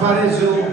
Paryżu.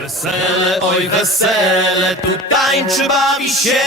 Wesele, oj wesele, tu tańczy, bawi się.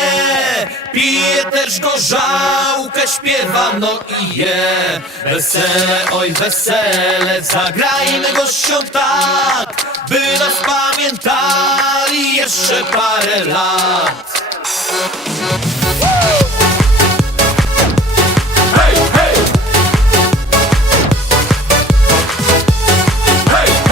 Pije też gorzałkę, śpiewa, no i je. Wesele, oj wesele, zagrajmy gościom tak By nas pamiętali jeszcze parę lat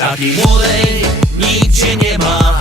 Takiej młodej nigdzie nie ma.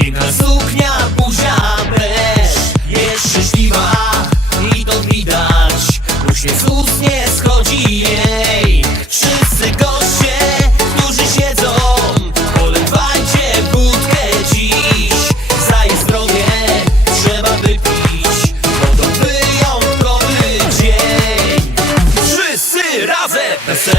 Piękna suknia, buzia też Jest szczęśliwa i to widać. Uśmiech z ust nie schodzi jej. Wszyscy goście,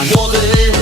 pan młody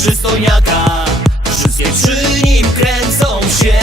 przystojniaka. Wszystkie przy nim kręcą się.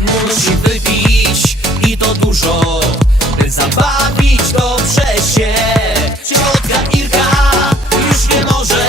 Musi wypić i to dużo By zabawić dobrze się. Ciotka Irka już nie może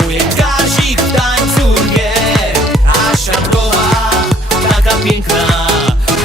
Wujek Kazik w tańcu nie. Asia Mrowa taka piękna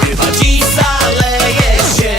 Chyba dziś zaleje się.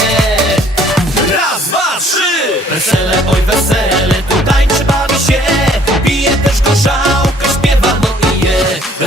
Raz, dwa, trzy! Wesele, oj wesele, tu tańczy,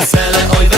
Wesele, oj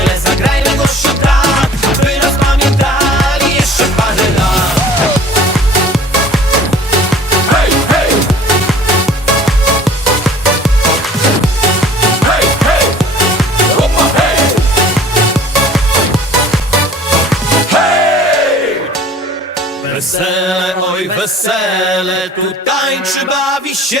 Wesele, tu tańczy, bawi się.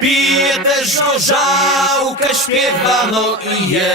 Pije też gorzałkę, śpiewa, no i je.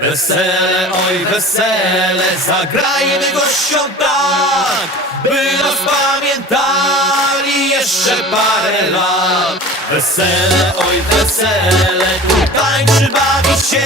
Wesele, oj wesele, zagrajmy gościom tak By nas pamiętali jeszcze parę lat. Wesele, oj wesele, tu tańczy, bawi się.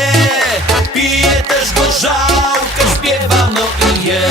Pije też gorzałkę, śpiewa, no i je.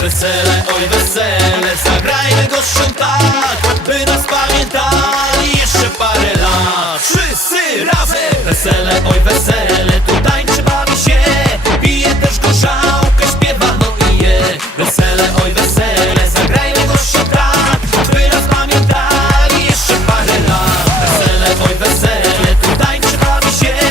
Wesele, oj wesele,